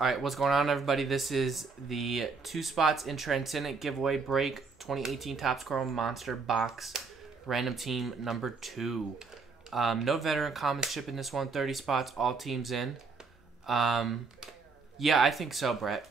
All right, what's going on, everybody? This is the two spots in Transcendent giveaway break 2018 Topps Chrome Monster Box random team number two. Um, no veteran comments shipping this one. 30 spots, all teams in. Um, yeah, I think so, Brett.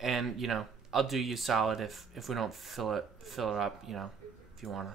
And you know, I'll do you solid if if we don't fill it fill it up. You know, if you want to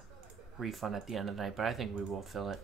refund at the end of the night, but I think we will fill it.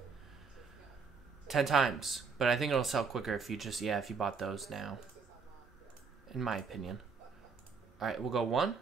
10 times, but I think it'll sell quicker if you just yeah if you bought those now in my opinion. All right, we'll go one,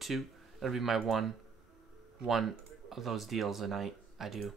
two. That'll be my one, one of those deals a night. I do.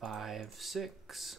Five, six,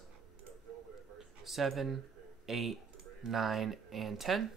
seven, eight, nine, and ten.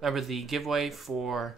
Remember the giveaway for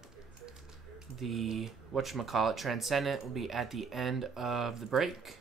the whatchamacallit Transcendent will be at the end of the break.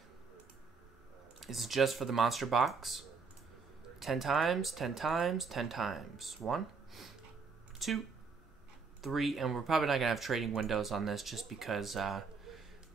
This is just for the monster box. 10 times, 10 times, 10 times. One, two, three, and we're probably not going to have trading windows on this just because uh,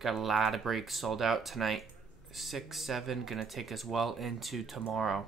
got a lot of breaks sold out tonight. Six, seven, going to take us well into tomorrow.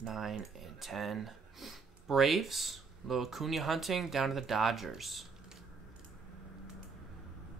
Nine and 10. Braves, little Acuna hunting down to the Dodgers.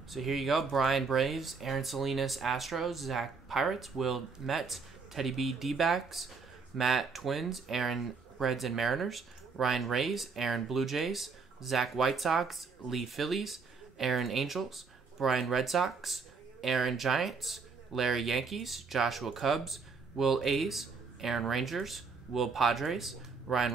So here you go. Brian Braves, Aaron Salinas Astros, Zach Pirates, Will Mets, Teddy B. D backs, Matt Twins, Aaron Reds and Mariners, Ryan Rays, Aaron Blue Jays, Zach White Sox, Lee Phillies, Aaron Angels, Brian Red Sox, Aaron Giants, Larry Yankees, Joshua Cubs, Will A's, Aaron Rangers, Will Padres, Ryan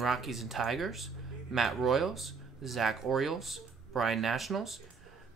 Rockies and Tigers, Matt Royals, Zach Orioles, Brian Nationals,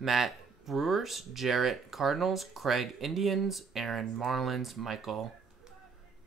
Matt Brewers, Jarrett Cardinals, Craig Indians, Aaron Marlins, Michael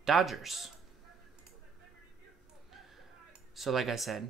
Dodgers. So, like I said,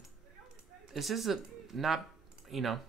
this is a not, you know,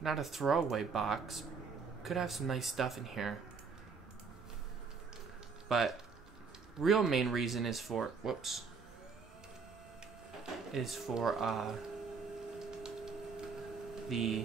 not a throwaway box. Could have some nice stuff in here. But real main reason is for whoops is for uh the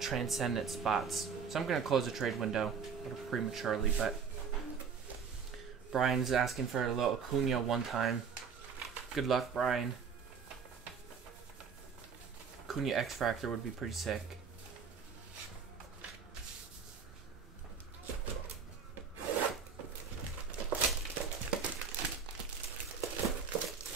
transcendent spots. So I'm gonna close the trade window a little prematurely, but Brian's asking for a little Acuna one time. Good luck, Brian. Acuna X Factor would be pretty sick.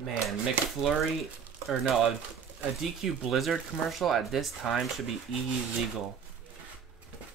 Man, McFlurry, or no, a, a DQ Blizzard commercial at this time should be illegal.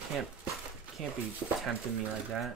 Can't can't be tempting me like that.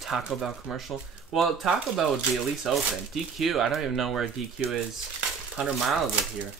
Taco Bell commercial. Well, Taco Bell would be at least open. DQ, I don't even know where DQ is 100 miles of here.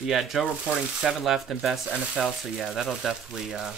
Yeah, Joe reporting seven left in best NFL. So yeah, that'll definitely uh,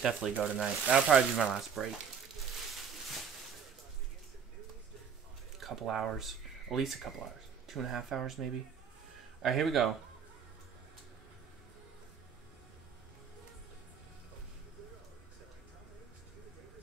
definitely go tonight. That'll probably be my last break. Couple hours, at least a couple hours, two and a half hours maybe. All right, here we go.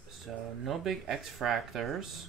So no big X fractors.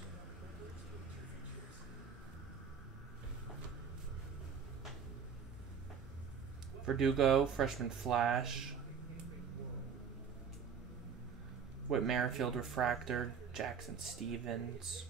Verdugo, freshman flash. Whit Merrifield refractor, Jackson Stephens.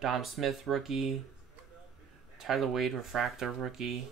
Dom Smith rookie. Tyler Wade refractor rookie.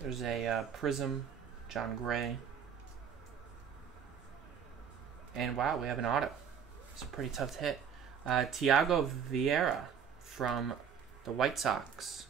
There's a uh, Prism, Jon Gray. And wow, we have an auto. It's a pretty tough hit. Uh, Thyago Vieira from the White Sox.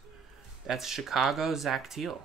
That's Chicago Zach Teal.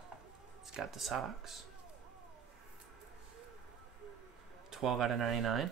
He's got the Sox. 12 out of 99.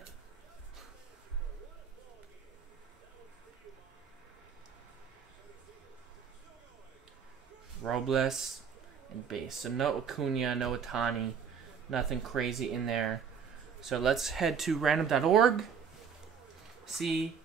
Robles and base. So no Acuna, no Ohtani. Nothing crazy in there. So let's head to random.org. See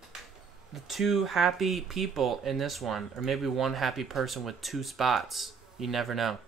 the two happy people in this one. Or maybe one happy person with two spots. You never know.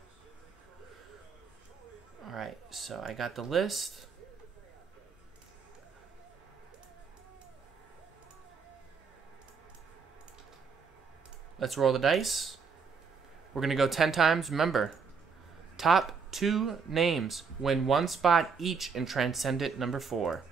Alright, so I got the list. Let's roll the dice. We're going to go 10 times. Remember, top two names win one spot each in Transcendent number four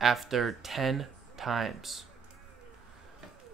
after 10 times.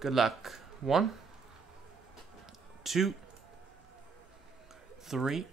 Good luck. One, two, three,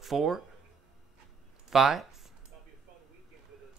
four, five,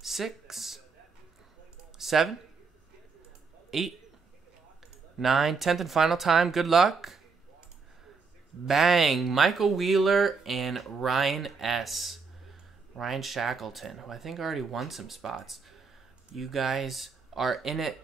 six, seven, eight, nine, tenth and final time. Good luck. Bang! Michael Wheeler and Ryan S. Ryan Shackleton, who I think already won some spots. You guys are in it.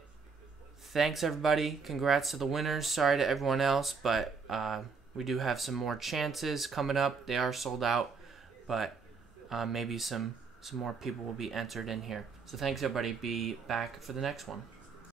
Thanks, everybody. Congrats to the winners. Sorry to everyone else, but uh, we do have some more chances coming up. They are sold out, but uh, maybe some some more people will be entered in here. So thanks, everybody. Be back for the next one.